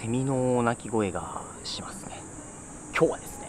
セミの鳴き声がしますね。今日はですね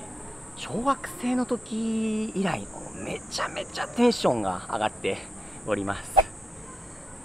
小学生の時以来のめちゃめちゃテンションが上がっております。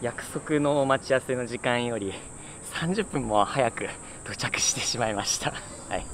約束の待ち合わせの時間より30分も早く到着してしまいました。はい。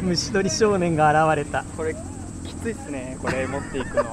虫取り少年が現れた。これきついっすねこれ持っていくの。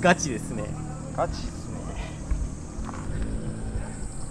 ガチですね。ガチっすね。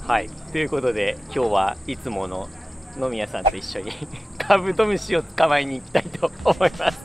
はい。ということで今日はいつもの野宮さんと一緒に カブトムシを捕まえに行きたいと思います。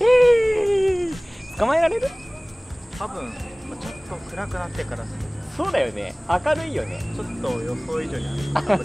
えー捕まえられる？多分ちょっと暗くなってからそうだよね。明るいよね。ちょっと予想以上にある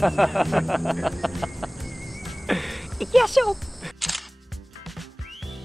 行きましょう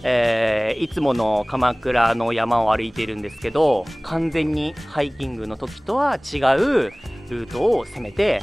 えーいつもの鎌倉の山を歩いているんですけど完全にハイキングの時とは違うルートを攻めて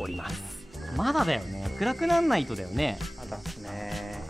おります。まだだよね。暗くなんないとだよね。まだっすね。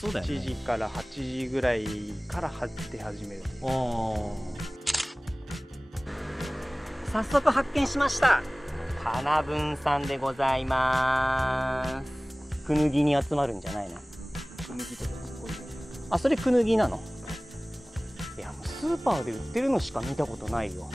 そうだ7時から8時ぐらいから出始める。お早速発見しました。かなぶんさんでございます。くぬぎに集まるんじゃないの？小麦とかすごいねあそれくぬぎなの？いやもうスーパーで売ってるのしか見たことないよ。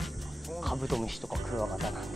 カブトムシとかクワガタなんて。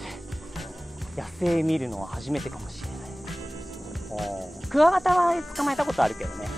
野生見るのは初めてかもしれない。クワガタは捕まえたことあるけどね。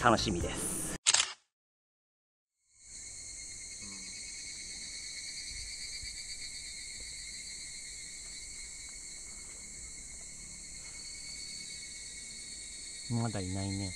うん楽しみですまだいないね。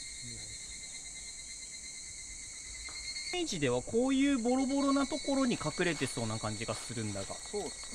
イメージではこういうボロボロなところに隠れてそうな感じがするんだが。そうっす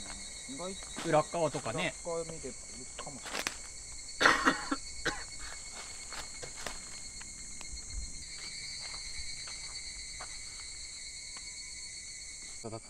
ね。意外と裏っ側とかね。裏側見ればいるかもしれないだった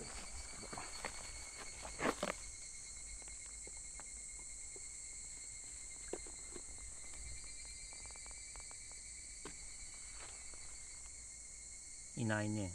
ないね。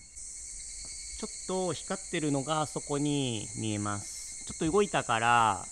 ちょっと光ってるのがそこに見えます。ちょっと動いたから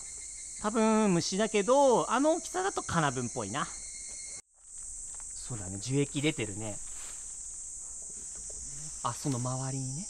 多分虫だけどあの大きさだとカナブンっぽいな。そうだね。樹液出てるね。あその周りにね。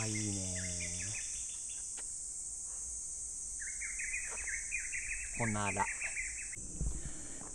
あいいね。ほなら。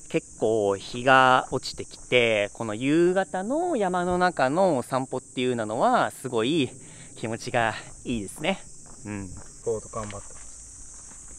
結構日が落ちてきてこの夕方の山の中の散歩っていうのはすごい気持ちがいいですね。うん。ボード頑張って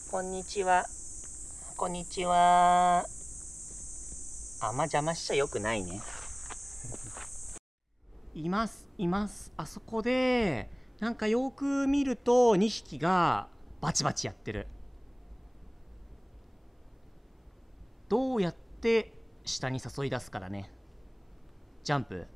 こんにちは。こんにちは。あんま邪魔しちゃよくないね。いますいます。あそこでなんかよく見ると2匹がバチバチやってるどうやって下に誘い出すからね？ジャンプ。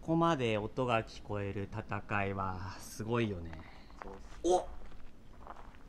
ここまで音が聞こえる戦いはすごいよね。お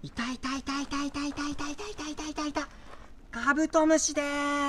いたいたいたいたいたいたいたいたいたいたいたい。たカブトムシで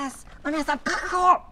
す。皆さん確保。は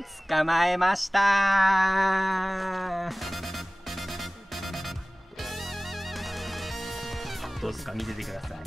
い。捕まえました。どうですか？見ててください。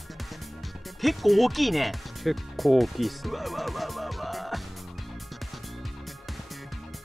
結構大きいね結構大きいっすうわうわうわうわうわ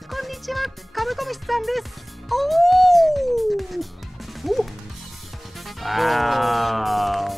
こんにちはカブトムシさんです。おおわ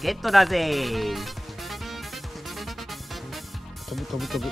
ー。ゲットだぜ。飛ぶ飛ぶ飛ぶ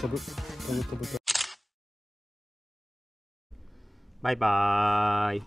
飛ぶ。飛ぶ飛ぶ飛ぶ。バイバーイ。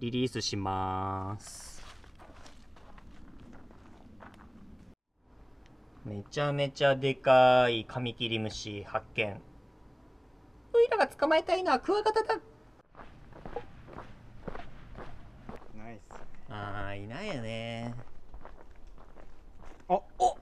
リリースしますめちゃめちゃでかいカミキリムシ発見。おいらが捕まえたいのはクワガタだ。ナイス。あーいないよね。あお。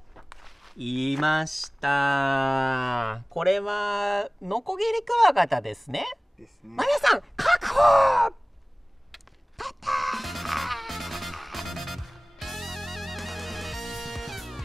いました。これはノコギリクワガタですね。ですね。マヤさん確保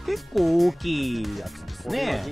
結構大きいやつですね。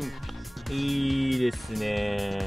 いいですね。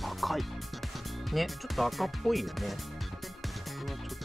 赤い。ねちょっと赤っぽいよね。これはちょっと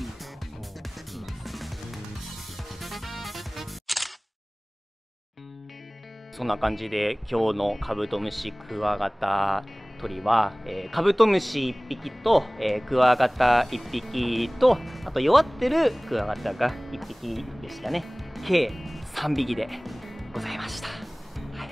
いいそんな感じで今日のカブトムシクワガタ鳥は、えーカブトムシ1匹と、えークワガタ1匹とあと弱ってるクワガタが1匹でしたね。計3匹でございました、はい、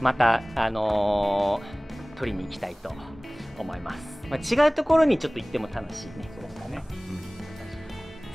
またあのー取りに行きたいと思います、まあ、違うところにちょっと行っても楽しいねそうだね、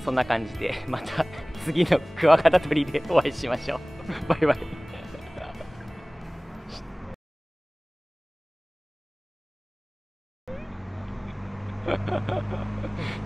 そんな感じでまた次のクワガタ取りでお会いしましょう。バイバイ。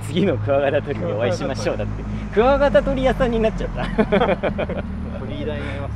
次のクワガタ取りでお会いしましょう。だってクワガタ取り屋さんになっちゃった。いい台になります